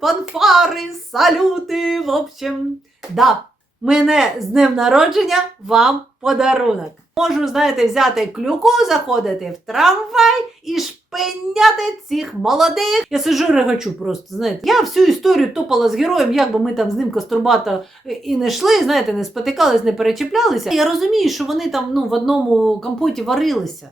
фанфари, салюти, в общем, да, мене з днем народження вам подарунок. Можу, знаєте, взяти клюку, заходити в трамвай і шпиняти цих молодих. Я сижу регачу просто, знаєте. Я всю історію топала з героєм, як би ми там з ним каструбата і не йшли, знаєте, не спотикались, не перечіплялися. Я розумію, що вони там ну, в одному компоті варилися.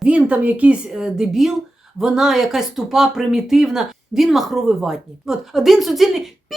Він там якийсь е, дебіл, вона якась тупа, примітивна, він махровий ватні. От один суцільний пі.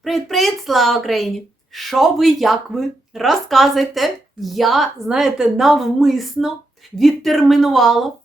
Привіт-привіт, слава Україні! Що ви, як ви? Розказуйте. Я, знаєте, навмисно відтермінувала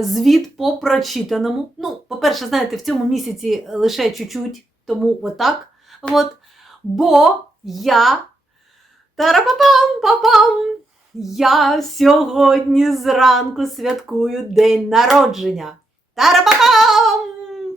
звіт по прочитаному. Ну, по-перше, знаєте, в цьому місяці лише чуть-чуть, тому отак. От. Бо я тарапапам папам я сьогодні зранку святкую день народження. Тарапапам!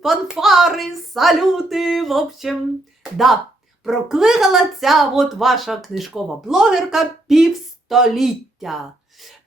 Фанфари, салюти, в общем, да, прокликала ця от ваша книжкова блогерка півстоліття.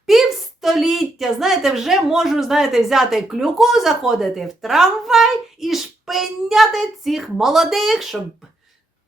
Півстоліття, знаєте, вже можу, знаєте, взяти клюку, заходити в трамвай і шпиняти цих молодих, щоб.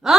А?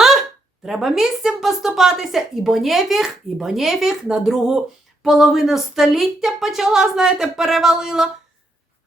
Треба місцем поступатися, ібо нефіг, ібо нефіг, на другу половину століття почала, знаєте, перевалила.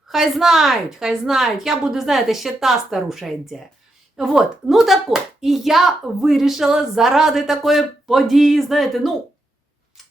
Хай знають, хай знають. Я буду, знаєте, ще та старушенця. От, ну так от, і я вирішила заради такої події, знаєте, ну,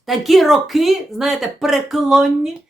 такі роки, знаєте, преклонні.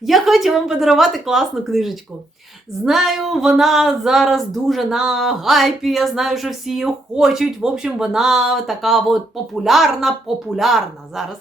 Я хочу вам подарувати класну книжечку. Знаю, вона зараз дуже на гайпі, я знаю, що всі її хочуть. В общем, вона така от популярна, популярна зараз.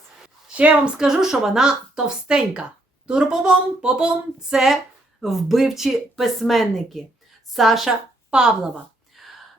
Ще я вам скажу, що вона товстенька. Турпопом, попом це вбивчі письменники Саша Павлова.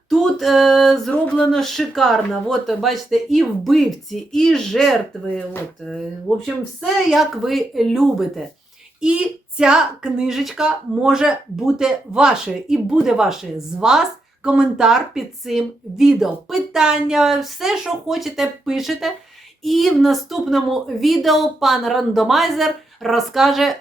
Тут е, зроблено шикарно. От, бачите, і вбивці, і жертви. От, е, в общем, все як ви любите. І ця книжечка може бути вашою, і буде вашою з вас коментар під цим відео. Питання, все, що хочете, пишете. І в наступному відео пан рандомайзер розкаже,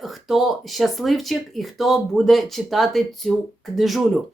хто щасливчик і хто буде читати цю книжулю.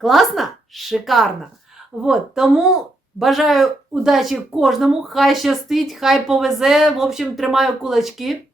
Класно? Шикарно. От, тому бажаю удачі кожному, хай щастить, хай повезе. В общем, тримаю кулачки.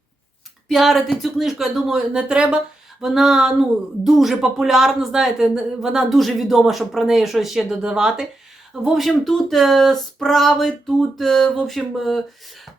Піарити цю книжку, я думаю, не треба. Вона ну, дуже популярна, знаєте, вона дуже відома, щоб про неї щось ще додавати. В общем, тут е, справи, тут, е, в общем,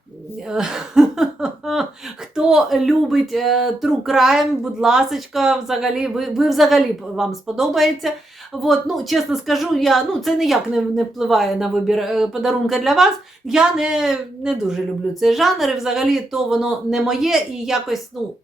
хто любить е, True Crime, будь ласочка, взагалі, ви, ви взагалі вам сподобається. От, ну, чесно скажу, я, ну, це ніяк не, не впливає на вибір е, подарунка для вас. Я не, не дуже люблю цей жанр, і взагалі то воно не моє і якось, ну.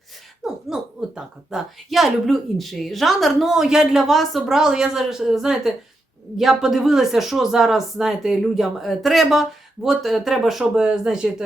Ну, ну, от так от, да. Я люблю інший жанр, але я для вас обрала, я знаєте, я подивилася, що зараз, знаєте, людям е, треба. От е, треба, щоб, е, значить,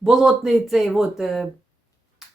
болотний цей от,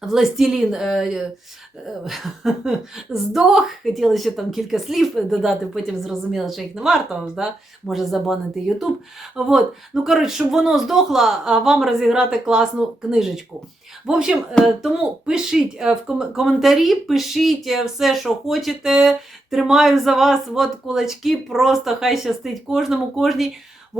е, властелін е, е, здох. Хотіла ще там кілька слів додати, потім зрозуміла, що їх не варто, да? може забанити Ютуб. От. Ну, коротше, щоб воно здохло, а вам розіграти класну книжечку. В общем, е, тому пишіть е, в ком- коментарі, пишіть е, все, що хочете. Тримаю за вас от кулачки, просто хай щастить кожному, кожній. В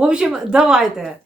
общем, давайте.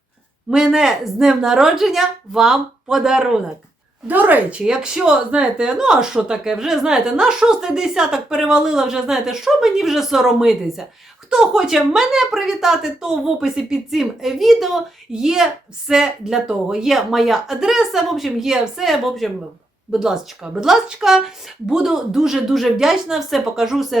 Мене з днем народження вам подарунок. До речі, якщо, знаєте, ну а що таке, вже знаєте, на шостий десяток перевалила, вже знаєте, що мені вже соромитися. Хто хоче мене привітати, то в описі під цим відео є все для того. Є моя адреса, в общем, є все, в общем, будь ласка, будь ласка, буду дуже-дуже вдячна, все покажу, все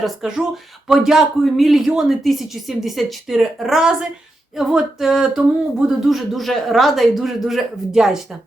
розкажу. Подякую мільйони 1074 рази. От, е, тому буду дуже-дуже рада і дуже-дуже вдячна.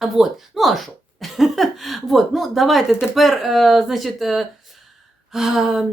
Вот. Ну, а що? вот. Ну, давайте тепер, е, значить, е, е,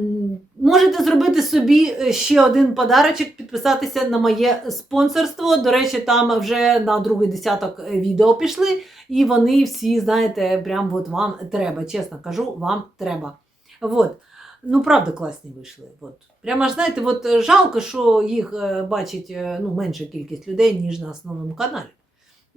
можете зробити собі ще один подарочок, підписатися на моє спонсорство. До речі, там вже на другий десяток відео пішли, і вони всі, знаєте, прям от вам треба. Чесно кажу, вам треба. Вот. Ну, правда, класні вийшли. От. Прямо ж знаєте, от е, жалко, що їх е, бачить е, ну, менша кількість людей, ніж на основному каналі.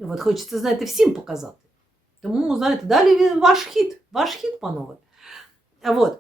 От, хочеться, знаєте, всім показати. Тому, знаєте, далі він- ваш хід, ваш хід, панове. От.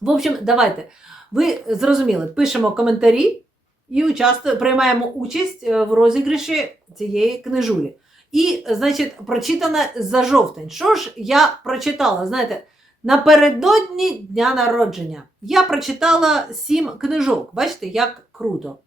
В общем, давайте. Ви зрозуміли, пишемо коментарі і участвуємо, приймаємо участь е, в розіграші цієї книжулі. І, значить, прочитане за жовтень. Що ж я прочитала? Знаєте, напередодні дня народження я прочитала сім книжок. Бачите, як круто.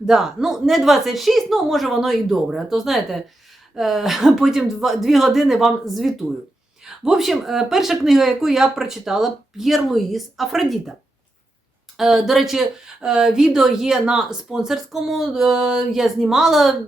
Да, ну, не 26, ну, може, воно і добре. А то, знаєте, потім два- дві години вам звітую. В общем, е, перша книга, яку я прочитала, П'єр Луїс Афродіта. Е, До речі, е, відео є на спонсорському. е, Я знімала,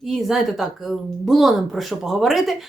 і знаєте, так, е, було нам про що поговорити.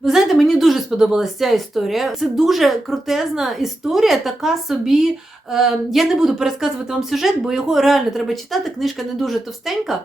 Ви знаєте, мені дуже сподобалася ця історія. Це дуже крутезна історія, така собі. Е, я не буду пересказувати вам сюжет, бо його реально треба читати. Книжка не дуже товстенька.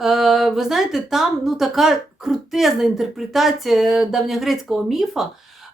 Е, ви знаєте, там ну, така крутезна інтерпретація давньогрецького міфа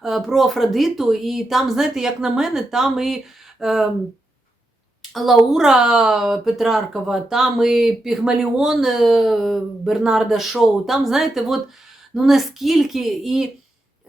е, про Афродиту. І там, знаєте, як на мене, там і. Е, Лаура Петраркова, там і Пігмаліон е, Бернарда Шоу. Там, знаєте, от, ну наскільки і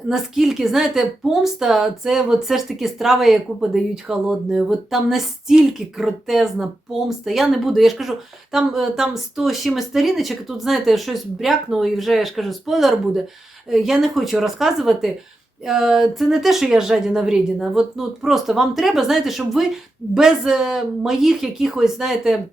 наскільки, знаєте, помста це от, все ж таки страва, яку подають холодною. От там настільки крутезна помста. Я не буду, я ж кажу, там, е, там 100 з чимось сторіночок, тут, знаєте, щось брякнуло, і вже я ж кажу, спойлер буде. Е, Я не хочу розказувати. Е, Це не те, що я жадіна вредіна. От, ну, просто вам треба, знаєте, щоб ви без моїх якихось, знаєте,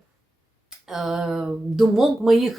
думок, моїх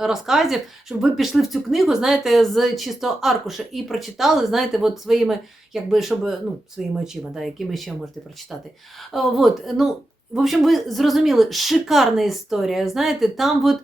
розказів, щоб ви пішли в цю книгу, знаєте, з чистого аркуша і прочитали, знаєте, от своїми, якби, щоб, ну, своїми очима, да, якими ще можете прочитати. Е, От, ну, в общем, ви зрозуміли, шикарна історія. Знаєте, там от.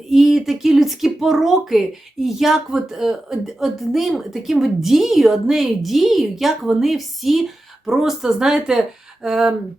І такі людські пороки, і як от е, одним таким от дією, однею дією, як вони всі просто, знаєте, ем,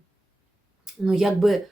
ну, якби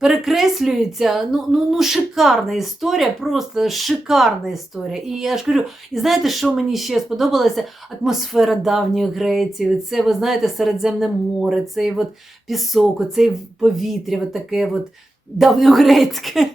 перекреслюються. Ну, ну, ну, шикарна історія, просто шикарна історія. І я ж кажу, і знаєте, що мені ще сподобалося? Атмосфера давньої Греції. Це, ви знаєте, Середземне море, цей от пісок, цей повітря, от таке от давньогрецьке.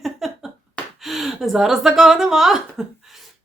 Зараз такого нема.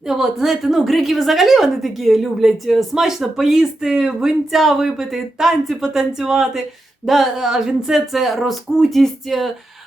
От, знаєте, ну, греки взагалі вони такі люблять е, смачно поїсти, винця випити, танці потанцювати. Да, а вінце це розкутість.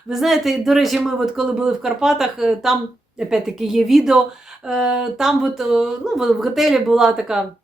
Ви знаєте, до речі, ми от коли були в Карпатах, е, там опять-таки є відео. е, Там от, е, ну, в готелі була така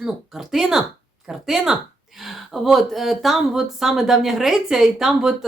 ну, картина. картина. От, там от саме давня Греція, і там от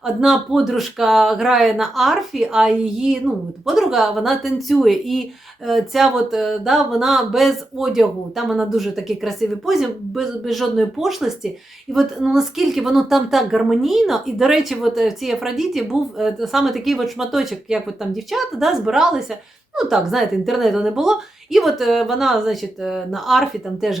одна подружка грає на арфі, а її ну, подруга вона танцює. І е, ця от, е, да, вона без одягу, там вона дуже такий красивий позі, без, без жодної пошлості. І от ну, наскільки воно там так гармонійно, і, до речі, от, е, в цій Афродіті був саме такий от шматочок, як от там дівчата да, збиралися. Ну так, знаєте, інтернету не було. І от вона, значить, на арфі там теж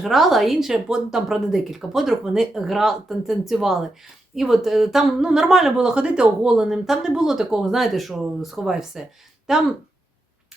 грала, а інше там правда декілька подруг вони грали, танцювали. І от е, там ну, нормально було ходити оголеним, там не було такого, знаєте, що сховай все. Там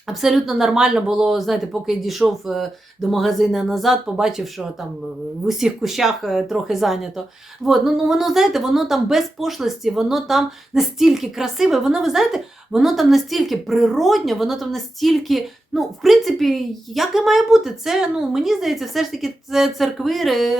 абсолютно нормально було, знаєте, поки дійшов е, до магазину назад, побачив, що там е, в усіх кущах трохи зайнято. От, ну, ну воно, знаєте, воно там без пошлості, воно там настільки красиве, воно, ви знаєте, воно там настільки природньо, воно там настільки, ну, в принципі, як і має бути, це, ну, мені здається, все ж таки це церкви,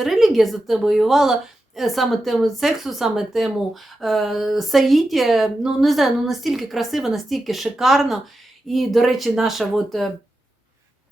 релігія за те воювала. е, Саме тему сексу, саме тему е, Саїті, ну не знаю, ну настільки красиво, настільки шикарно. І, до речі, наша от, е, е,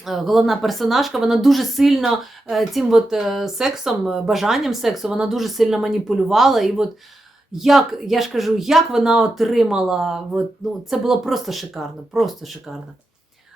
головна персонажка, вона дуже сильно е, цим от, е, сексом, е, бажанням сексу, вона дуже сильно маніпулювала. І от як, я ж кажу, як вона отримала, от, ну, це було просто шикарно, просто шикарно.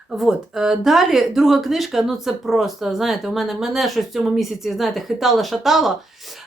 От. е, Далі друга книжка, ну це просто, знаєте, у мене мене щось в цьому місяці, знаєте, хитало-шатало.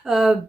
Е,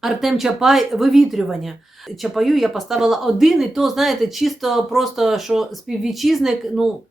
Артем Чапай вивітрювання. Чапаю я поставила один, і то, знаєте, чисто просто, що співвітчизник, ну,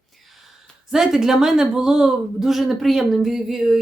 знаєте, для мене було дуже неприємним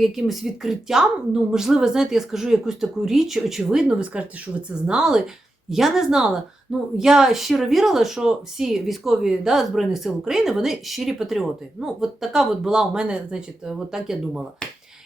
якимось відкриттям. Ну, можливо, знаєте, я скажу якусь таку річ, очевидно, ви скажете, що ви це знали. Я не знала. Ну, я щиро вірила, що всі військові да, Збройних сил України вони щирі патріоти. Ну, от така от була у мене, значить, от так я думала.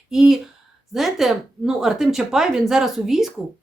І знаєте, ну, Артем Чапай, він зараз у війську.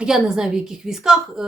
Я не знаю, в яких військах, е,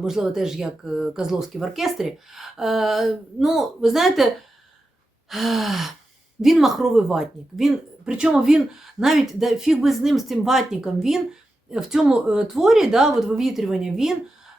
можливо, теж як е, Козловський в оркестрі. Е, Ну, ви знаєте, е, він махровий ватник. Він, причому він навіть фіг би з ним, з цим ватником, він в цьому е, творі, да, от вивітрювання, він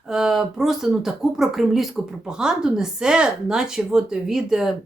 е, просто ну, таку прокремлівську пропаганду несе, наче от від е,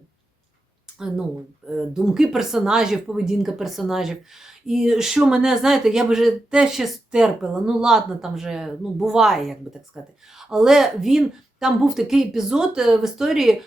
ну, е, думки персонажів, поведінка персонажів. І що мене, знаєте, я б вже те ще стерпила. Ну, ладно, там вже ну, буває, як би так сказати. Але він там був такий епізод в історії,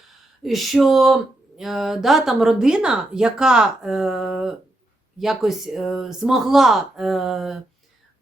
що да, там родина, яка е, якось е, змогла. Е,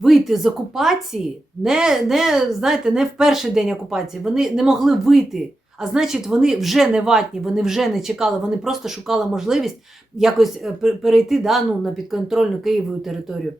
Вийти з окупації не, не, знаєте, не в перший день окупації, вони не могли вийти. А значить, вони вже не ватні, вони вже не чекали, вони просто шукали можливість якось е, перейти да, ну, на підконтрольну Києву територію.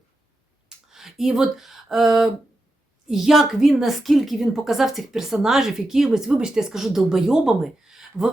І от е, як він, наскільки він показав цих персонажів, якимось, вибачте, я скажу, долбойобами,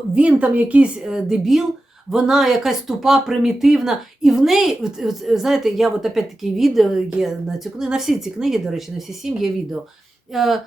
він там якийсь е, дебіл, вона якась тупа, примітивна, і в неї, знаєте, я от опять таке відео є на цю книгу, на всі ці книги, до речі, на всі сім є відео. Е,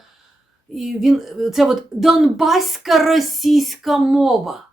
і він, це от донбаська російська мова.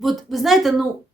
От, ви знаєте, ну,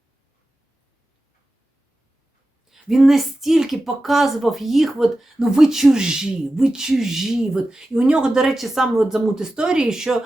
він настільки показував їх, от, ну ви чужі, ви чужі. От. І у нього, до речі, саме от замут історії, що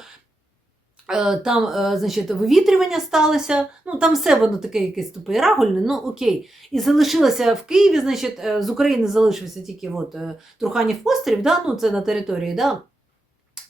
там, е, значить, вивітрювання сталося, ну там все воно таке якесь тупе і рагульне, ну окей. І залишилося в Києві, значить, е, з України залишився тільки от, е, Труханів острів, да, ну це на території, да,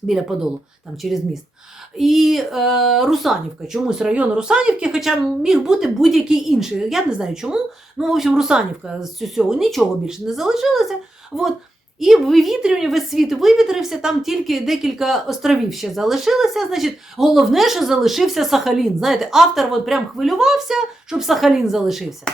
біля Подолу, там через міст. І е, Русанівка, чомусь район Русанівки, хоча міг бути будь-який інший. Я не знаю чому. Ну, в общем, Русанівка з цього нічого більше не залишилося. От. І вивітрювання весь світ вивітрився, там тільки декілька островів ще залишилося. Значить, головне, що залишився Сахалін. Знаєте, автор от прям хвилювався, щоб Сахалін залишився.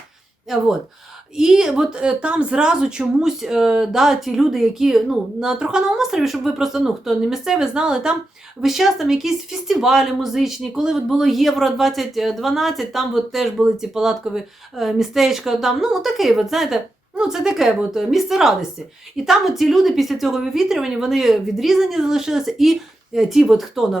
Е, От. І от е, там зразу чомусь е, да, ті люди, які ну, на Трухановому острові, щоб ви просто, ну, хто не місцевий, знали, там весь час там якісь фестивалі музичні, коли от було Євро 2012, там от теж були ці палаткові містечка, там, ну, таке, от, знаєте, ну, це таке от, е, місце радості. І там от ці люди після цього вивітрювання, вони відрізані залишилися, і е, ті, от, хто на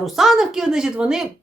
Русановці, значить, вони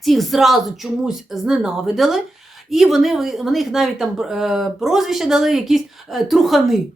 цих зразу чомусь зненавидили. І вони, вони їх навіть там е, прозвище дали якісь трухани.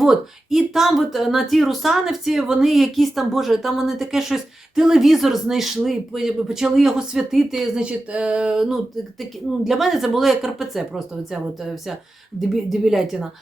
От. І там от, е, на тій Русанівці вони якісь там, боже, там вони таке щось, телевізор знайшли, почали його святити. Значить, е, ну, так, такі- ну, для мене це було як РПЦ, просто оця от, е, вся дебілятіна.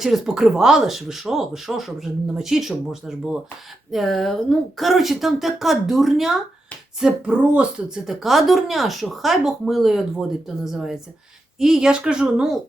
Через покривали ж, ви що, ви що, щоб вже не намочити, щоб можна ж було. Ну, коротше, там така дурня. Це просто це така дурня, що хай Бог милий одводить, то називається. І я ж кажу, ну.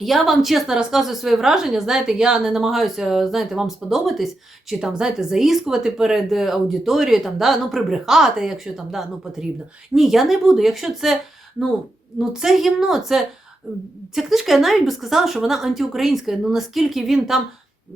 Я вам чесно розказую свої враження. Знаєте, я не намагаюся знаєте, вам сподобатись, чи там, знаєте, заіскувати перед е, аудиторією, там, да, ну, прибрехати, якщо там, да, ну, потрібно. Ні, я не буду. Якщо це, ну, ну, це гімно, це. Ця книжка, я навіть би сказала, що вона антиукраїнська. Ну наскільки він там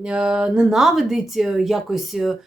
е, ненавидить е, якось. Е,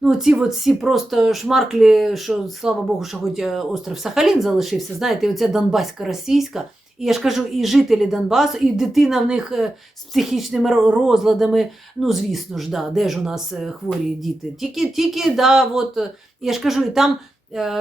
Ну, ці от всі просто шмарклі, що слава Богу, що хоч остров Сахалін залишився, знаєте, оця Донбаська російська. І я ж кажу, і жителі Донбасу, і дитина в них е, з психічними розладами. Ну, звісно ж, да, де ж у нас е, хворі діти? Тільки, тільки, да, от, е, я ж кажу, і там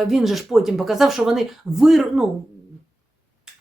він же ж потім показав, що вони вир, ну,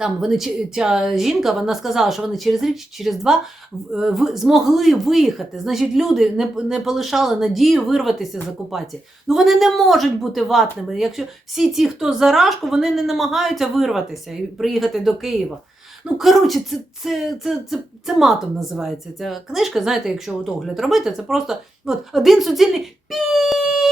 там вони ця жінка вона сказала, що вони через рік, через два е, змогли виїхати. Значить, люди не, не полишали надію вирватися з окупації. Ну вони не можуть бути ватними. Якщо всі ті, хто за рашку, вони не намагаються вирватися і приїхати до Києва. Ну, коротше, це, це, це, це, це матом називається. Ця книжка, знаєте, якщо от огляд робити, це просто от, один суцільний пі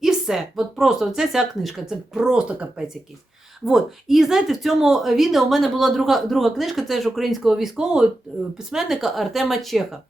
і все. От просто ця книжка, це просто капець якийсь. От. І знаєте, в цьому відео у мене була друга, друга книжка, це ж українського військового е, письменника Артема Чеха.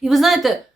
І ви знаєте,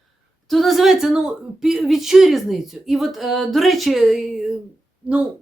тут називається ну, відчуй різницю. І от, е, до речі, е, ну,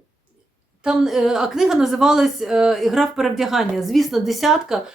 там, е, а книга називалась е, Ігра в перевдягання. Звісно, десятка.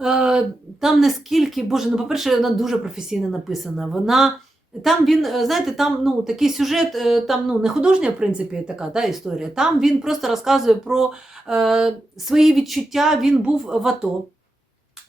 Е, Там наскільки, боже, ну, по-перше, вона дуже професійно написана. Вона. Там він, е, знаєте, там ну, такий сюжет, е, там ну, не художня, в принципі, така та, історія. Там він просто розказує про е, свої відчуття. Він був в АТО.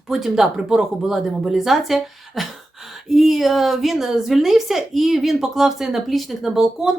Потім, да, при пороху була демобілізація. І е, він звільнився, і він поклав цей наплічник на балкон.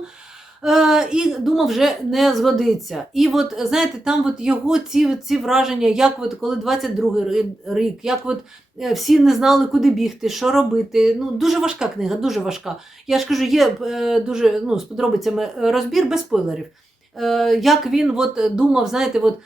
Е, і думав, вже не згодиться. І от знаєте, там от його ці, ці враження, як от коли 22-й рік, як от е, всі не знали, куди бігти, що робити. Ну, дуже важка книга, дуже важка. Я ж кажу, є е, дуже ну, з подробицями розбір без спойлерів. Як він от думав, знаєте, от.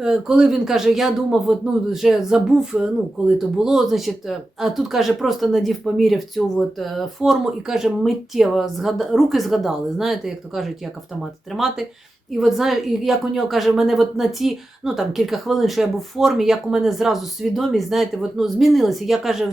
Е, Коли він каже, я думав, ну, вже забув, е, ну, коли то було, значить, е, а тут каже, просто надів, поміряв цю от, форму і каже, миттєво згада... руки згадали, знаєте, як то кажуть, як автомати тримати. І от знаю, і як у нього каже, мене от на ті, ну там кілька хвилин, що я був в формі, як у мене зразу свідомість, знаєте, от, ну, змінилася. Я каже, ну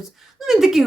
він такий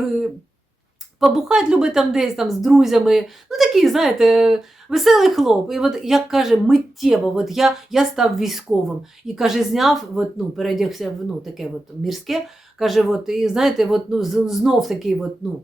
побухать любить там десь там з друзями. Ну такий, знаєте, веселий хлоп. І от як каже, миттєво, от я, я став військовим. І каже, зняв, от, ну, передягся в ну, таке от, мірське. Каже, от, і знаєте, от, ну, знов такий, от, ну,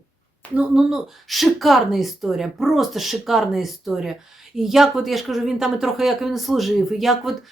ну, ну, ну, шикарна історія, просто шикарна історія. І як, от, я ж кажу, він там і трохи як він служив, як от.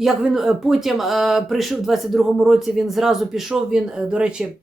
Як він е, потім е, прийшов у 22-му році, він зразу пішов, він, е, до речі,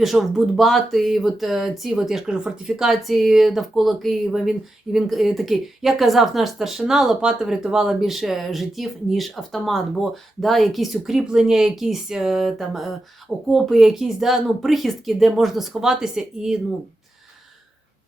пішов в Будбат, і от е, ці, от, я ж кажу, фортифікації навколо Києва. Він, і він е, такий, як казав наш старшина, лопата врятувала більше життів, ніж автомат. Бо да, якісь укріплення, якісь е, там окопи, якісь да, ну, прихистки, де можна сховатися і ну.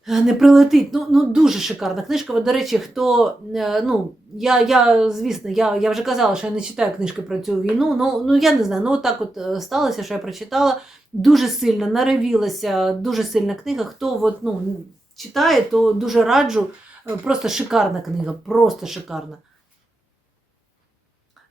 Не прилетить. Ну, ну дуже шикарна книжка. До речі, хто е, ну я, я звісно, я, я вже казала, що я не читаю книжки про цю війну. Ну, ну я не знаю. Ну так от е, сталося, що я прочитала дуже сильно наревілася, дуже сильна книга. Хто от, ну, читає, то дуже раджу. Е, Просто шикарна книга, просто шикарна.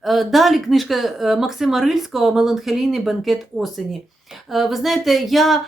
Е, Далі книжка е, Максима Рильського Меланхолійний бенкет осені. Е, Ви знаєте, я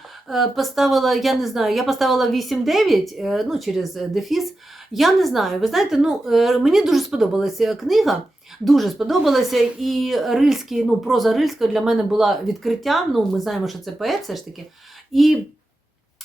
поставила, я не знаю, я поставила 8-9, е, ну, через дефіс. Я не знаю. Ви знаєте, ну, мені дуже сподобалася книга. Дуже сподобалася. І Рильський, ну, проза Рильського для мене була відкриттям. Ну, ми знаємо, що це поет все ж таки. І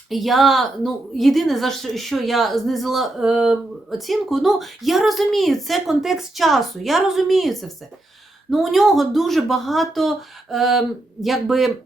я, ну, єдине, за що- я знизила е, оцінку, ну, я розумію, це контекст часу, я розумію це все. Ну, у нього дуже багато е, якби,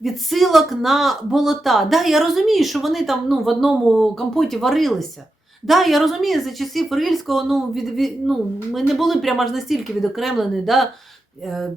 відсилок на болота. Да, я розумію, що вони там ну, в одному компоті варилися. Да, я розумію, за часів Рильського ну, від, від, ну, ми не були прямо аж настільки відокремлені. Да, е,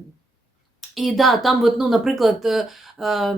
і да, там, от, ну, наприклад, е, е,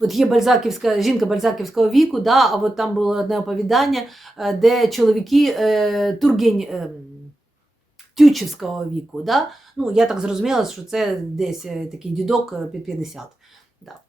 от є бальзаківська жінка бальзаківського віку, да, а от там було одне оповідання, е, де чоловіки е, тургень е, тючівського віку. Да? Ну, я так зрозуміла, що це десь е, такий дідок е, під 50. Да.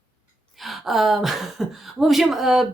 Е, в общем, е,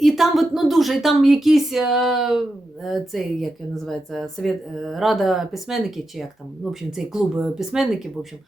і там от, ну, дуже, і там якийсь е, е, цей, як він називається, Совет, е, Рада письменників, чи як там, ну, в общем, цей клуб письменників, в общем,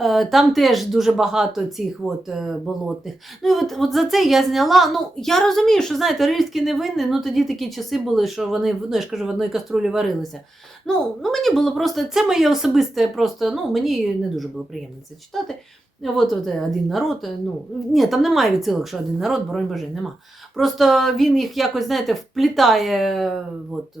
там теж дуже багато цих от, болотних. Ну і от, от за це я зняла. Ну, я розумію, що знаєте, Рильський не винний, ну тоді такі часи були, що вони, ну я ж кажу, в одній каструлі варилися. Ну, ну мені було просто, це моє особисте, просто, ну, мені не дуже було приємно це читати. От, от е, один народ, е, ну, ні, там немає відсилок, що один народ, боронь Боже, нема. Просто він їх якось, знаєте, вплітає от, е,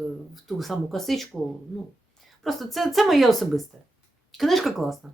в ту саму косичку. Ну, просто це, це моє особисте. Книжка класна.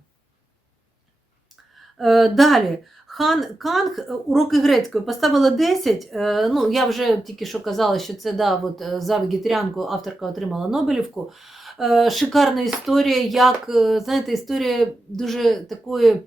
Е, далі. Хан Канг уроки грецької поставила 10. Е, ну, я вже тільки що казала, що це да, от, за вегетаріанку авторка отримала Нобелівку. Е, шикарна історія, як, знаєте, історія дуже такої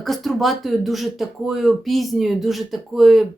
каструбатою, дуже такою пізньою, дуже такою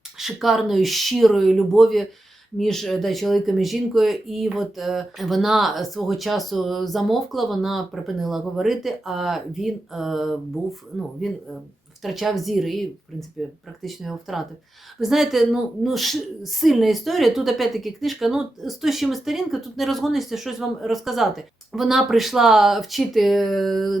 шикарною, щирою любові між е, да, чоловіком і жінкою. І от е, вона свого часу замовкла, вона припинила говорити, а він е, був, ну, він е, втрачав зір і, в принципі, практично його втратив. Ви знаєте, ну, ну ш, сильна історія. Тут опять-таки книжка, ну, з чимось сторінка, тут не розгонишся щось вам розказати. Вона прийшла вчити е,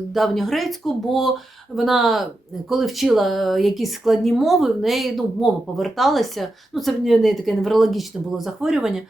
давньогрецьку, бо вона, коли вчила якісь складні мови, в неї ну, мова поверталася. Ну, це в неї таке неврологічне було захворювання.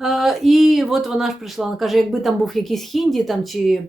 Е, і от вона ж прийшла, вона каже, якби там був якийсь хінді там, чи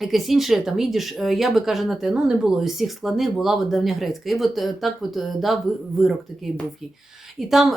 якесь інше, там ідіш, е, я би каже на те, ну не було. Із всіх складних була от давньогрецька. І от е, так от е, да, вирок такий був їй. І там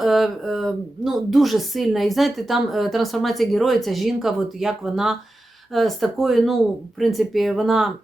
ну, дуже сильна, і знаєте, там трансформація героя, ця жінка, от як вона з такою, ну, в принципі, вона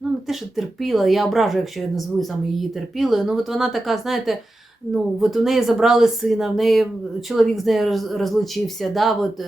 ну, не те, що терпіла, я ображу, якщо я назву саме її терпілою. Ну, от вона така, знаєте, ну, от у неї забрали сина, в неї чоловік з нею розлучився. Да, от,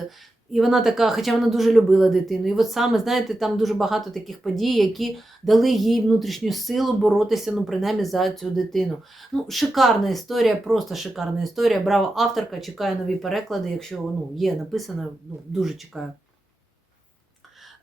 і вона така, хоча вона дуже любила дитину. І от саме, знаєте, там дуже багато таких подій, які дали їй внутрішню силу боротися, ну, принаймні, за цю дитину. Ну, шикарна історія, просто шикарна історія. Браво, авторка, чекаю нові переклади, якщо ну, є написано, ну, дуже чекаю.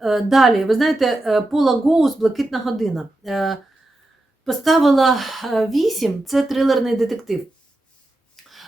Е, Далі, ви знаєте, е, Пола Гоус Блакитна година. Е, Поставила 8, це трилерний детектив.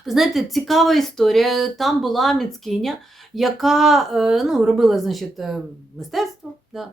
Ви знаєте, цікава історія. Там була міцкиня, яка е, ну, робила значить, е, мистецтво, да,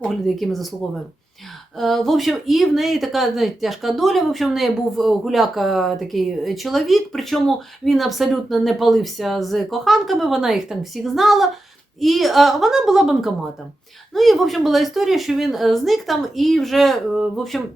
огляди, які ми заслуговуємо. Е, В общем, і в неї така знаєте, тяжка доля. В общем, в неї був гуляка такий чоловік, причому він абсолютно не палився з коханками, вона їх там всіх знала. І а, вона була банкоматом. Ну і, в общем, була історія, що він зник там і вже, в общем,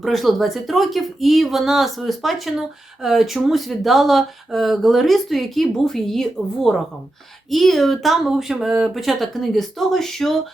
пройшло 20 років, і вона свою спадщину е, чомусь віддала е, галеристу, який був її ворогом. І е, там, в общем, початок книги з того, що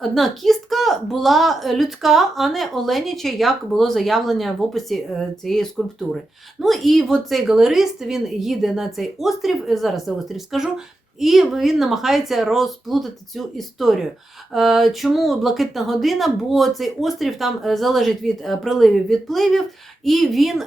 одна кістка була людська, а не оленяча, як було заявлення в описі цієї скульптури. Ну і от цей галерист він їде на цей острів, зараз за острів скажу. І він намагається розплутати цю історію. Е, Чому блакитна година? Бо цей острів там е, залежить від е, приливів, відпливів, і він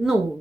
ну,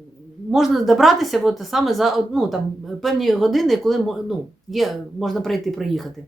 можна добратися от саме за одну там, певні години, коли ну, є, можна пройти, проїхати.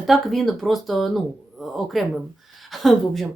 А так він просто ну, окремим в общем,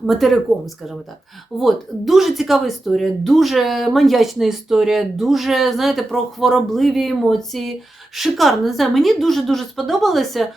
материком, скажімо так. От. Дуже цікава історія, дуже маньячна історія, дуже, знаєте, про хворобливі емоції. Шикарно, не знаю, мені дуже-дуже сподобалося.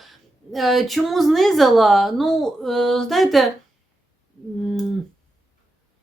Е, Чому знизила? Ну, е, знаєте,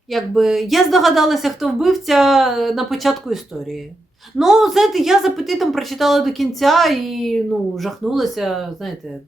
якби я здогадалася, хто вбивця е, на початку історії. Ну, знаєте, я з апетитом прочитала до кінця і ну, жахнулася, знаєте,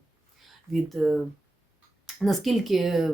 від е, наскільки е,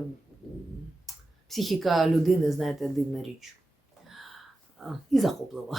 психіка людини, знаєте, дивна річ. І захоплива.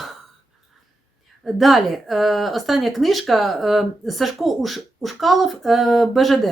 Далі, е, остання книжка Сашко Ушкалов БЖД.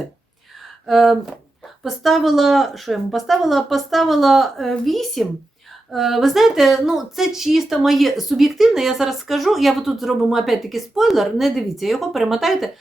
Поставила, що я йому поставила? Поставила 8. Е, ви знаєте, ну, це чисто моє суб'єктивне, я зараз скажу, я тут зробимо опять-таки спойлер, не дивіться, його перемотайте.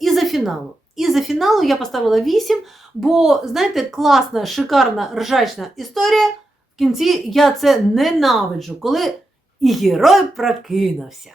І за фіналу. І за фіналу я поставила 8, бо, знаєте, класна, шикарна, ржачна історія. В кінці я це ненавиджу, коли і герой прокинувся.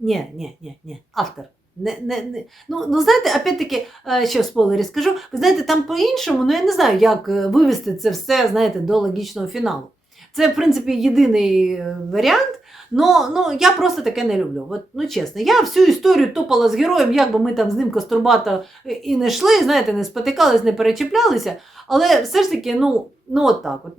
Ні, ні, ні, ні, автор. Не, не, не. Ну, ну, знаєте, опять-таки, е, ще в спойлері скажу, ви знаєте, там по-іншому, ну я не знаю, як е, вивести це все, знаєте, до логічного фіналу. Це, в принципі, єдиний е, варіант, но ну, я просто таке не люблю. От, ну, чесно, я всю історію топала з героєм, як би ми там з ним кострубато і не йшли, знаєте, не спотикались, не перечіплялися, але все ж таки, ну, ну от так. От.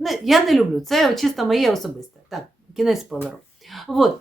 Не, я не люблю, це чисто моє особисте. Так, кінець спойлеру. От.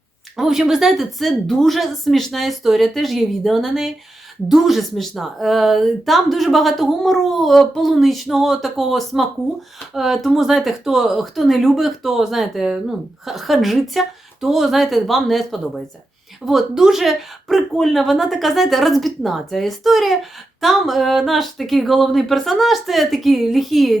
В общем, ви знаєте, це дуже смішна історія, теж є відео на неї. Дуже смішна. Е, Там дуже багато гумору, е, полуничного такого смаку. Е, Тому, знаєте, хто, хто не любить, хто знаєте, ну, ха- хаджиться, то знаєте, вам не сподобається. От, дуже прикольна, вона така, знаєте, розбітна ця історія. Там е, наш такий головний персонаж це такі ліхі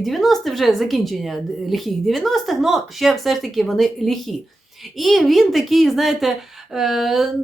90-ті, вже закінчення ліхих 90-х, але ще все ж таки вони ліхі. І він такий, знаєте,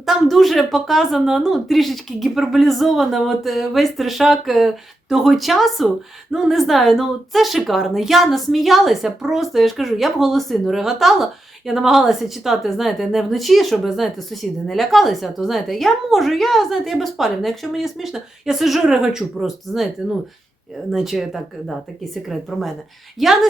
там дуже показано, ну, трішечки гіперболізовано от, е, весь трешак е, того часу. Ну, не знаю, ну це шикарно. Я насміялася, просто я ж кажу, я б голосину реготала. Я намагалася читати, знаєте, не вночі, щоб знаєте, сусіди не лякалися, то знаєте, я можу, я знаєте, я безпалівна. Якщо мені смішно, я сиджу і регочу просто, знаєте, ну, е, наче так, да, такий секрет про мене. Я не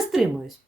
стримуюсь.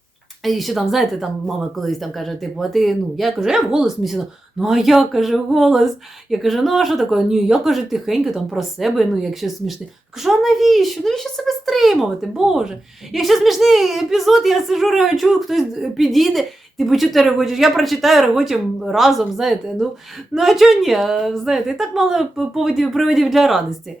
І що там, знаєте, там мама колись там каже, типу, а ти, ну, я кажу, я в голос смісяно. Ну, а я каже, в голос. Я кажу, ну а що таке? Ні, я кажу, тихенько там про себе, ну, якщо смішний. Я кажу, а навіщо? Навіщо себе стримувати? Боже. Якщо смішний епізод, я сижу, регочу, хтось підійде, типу, що ти регочеш? Я прочитаю, регочемо разом, знаєте. Ну, ну а чого ні? Знаєте, і так мало поводів, приводів для радості.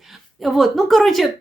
От, ну, коротше,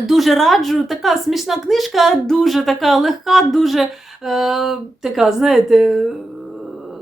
Дуже раджу, така смішна книжка, дуже така легка, дуже е, така, знаєте, е,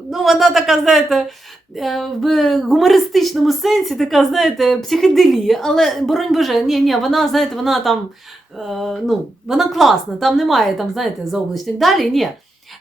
ну, вона така, знаєте, е, в гумористичному сенсі така, знаєте, психоделія. Але, боронь Боже, ні, ні, вона, знаєте, вона там, е, ну, вона класна, там немає, там, знаєте, заоблачних далі, ні.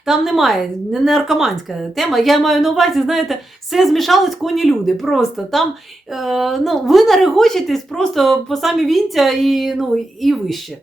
Там немає, не наркоманська тема. Я маю на увазі, знаєте, все змішалось коні люди. Просто там е, ну, ви нарегочитесь просто по самі вінця і, ну, і вище.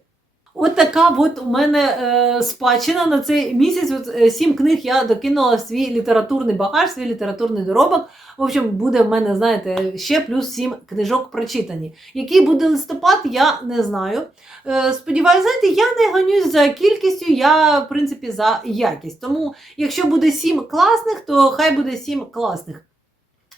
От така от у мене е, спадщина на цей місяць. От, е, сім книг я докинула в свій літературний багаж, свій літературний доробок. В общем, буде в мене, знаєте, ще плюс сім книжок прочитані. Який буде листопад, я не знаю. Е, сподіваюся, знаєте, я не гонюсь за кількістю, я, в принципі, за якість. Тому, якщо буде сім класних, то хай буде сім класних.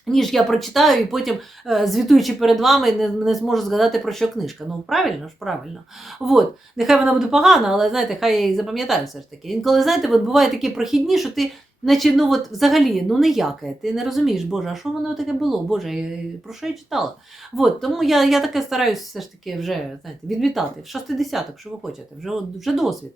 Ніж я прочитаю і потім, е, звітуючи перед вами, не, не зможу згадати про що книжка. Ну, правильно ж, правильно. От. Нехай вона буде погана, але знаєте, хай я її запам'ятаю все ж таки. Інколи, знаєте, от буває такі прохідні, що ти, наче, ну от взагалі, ну ніяке, ти не розумієш, Боже, а що воно таке було? Боже, я- про що я читала? От, тому я, я таке стараюся все ж таки вже знаєте, відвітати. В шостидесяток, що ви хочете, вже, вже досвід.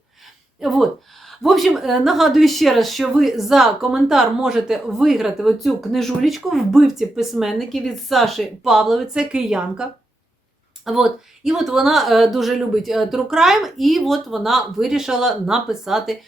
От. В общем, е, нагадую ще раз, що ви за коментар можете виграти оцю книжулечку вбивці письменники від Саші Павлови, це киянка. От. І от вона е, дуже любить е, True Crime, і от вона вирішила написати.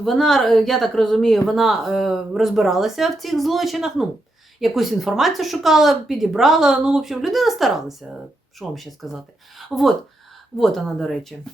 Вона, я так розумію, вона розбиралася в цих злочинах. Ну, якусь інформацію шукала, підібрала. Ну, в общем, людина старалася, що вам ще сказати. От, от вона, до речі.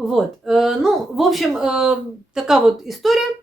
Вот. Е, ну, в общем, е, така от історія.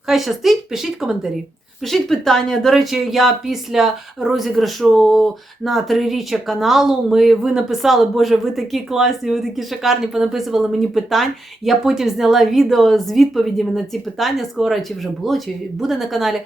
Хай щастить, пишіть коментарі. Пишіть питання. До речі, я після розіграшу на триріччя каналу. Ми, ви написали, Боже, ви такі класні, ви такі шикарні, понаписували мені питань. Я потім зняла відео з відповідями на ці питання. Скоро чи вже було, чи буде на каналі.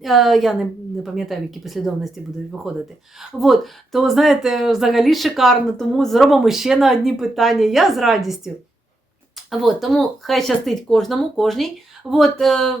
Е, Я не, не пам'ятаю, в якій послідовності будуть виходити. От, то знаєте, взагалі шикарно, тому зробимо ще на одні питання. Я з радістю. От, тому хай щастить кожному, кожній. От, е,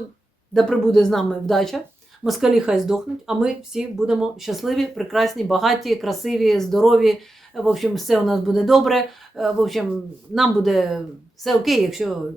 да прибуде з нами вдача. Москалі хай здохнуть, а ми всі будемо щасливі, прекрасні, багаті, красиві, здорові. В общем, все у нас буде добре. Е, В общем, нам буде все окей, якщо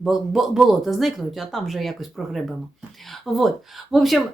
бол- болота зникнуть, а там вже якось прогребемо. От. В общем,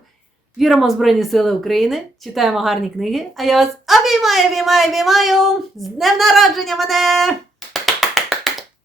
віримо в Збройні Сили України, читаємо гарні книги. А я вас обіймаю, обіймаю, обіймаю! З днем народження мене!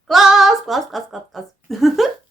Клас, клас, клас, клас, клас.